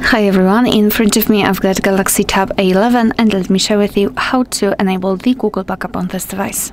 Hi everyone, in front of me I've got Galaxy Tab A11 and let me share with you how to enable the Google Backup on this device.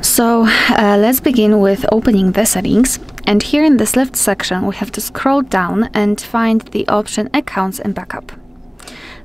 So uh, let's begin with opening the settings and here in this left section we have to scroll down and find the option Accounts and Backup.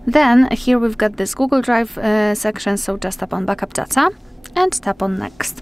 Then here we've got this Google Drive uh, section so just tap on Backup Data and tap on Next.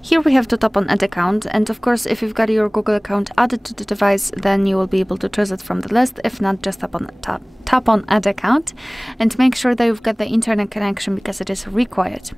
Here we have to tap on add account and of course if you've got your Google account added to the device then you will be able to choose it from the list. If not just tap on tap, tap on add account and make sure that you've got the internet connection because it is required.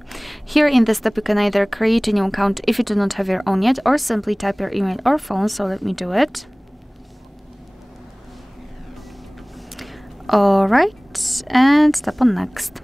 Here in this step you can either create a new account if you do not have your own yet or simply type your email or phone so let me do it. Alright and tap on next.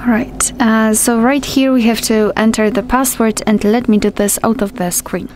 Alright, uh, so right here we have to enter the password and let me do this out of the screen.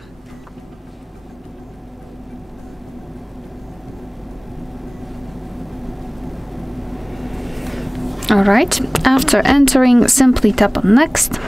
Alright, after entering, simply tap on next.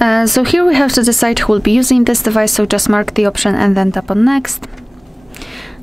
Uh, so here we have to decide who will be using this device, so just mark the option and then tap on next.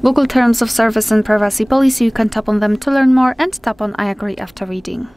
Google Terms of Service and Privacy Policy, you can tap on them to learn more and tap on I agree after reading.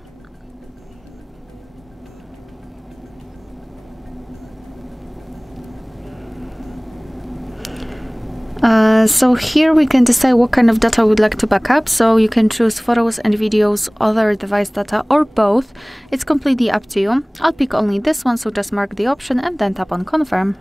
Uh, so here we can decide what kind of data we'd like to backup. So you can choose photos and videos, other device data, or both. It's completely up to you. I'll pick only this one, so just mark the option and then tap on confirm.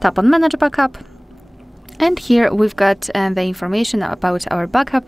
Tap on manage backup and here we've got uh, the information about our backup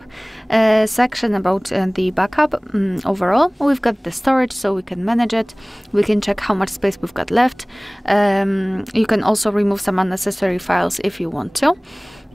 uh, section about uh, the backup um, overall. We've got the storage so we can manage it. We can check how much space we've got left. Um, you can also remove some unnecessary files if you want to.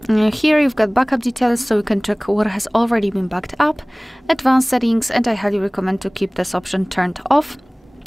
Uh, here you've got backup details so you can check what has already been backed up, advanced settings and I highly recommend to keep this option turned off.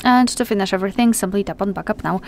And to finish everything, simply tap on backup now.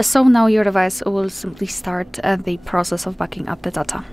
So now your device will simply start uh, the process of backing up the data.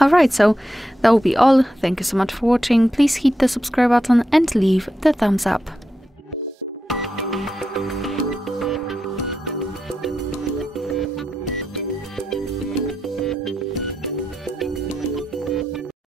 Alright, so that will be all. Thank you so much for watching. Please hit the subscribe button and leave the thumbs up.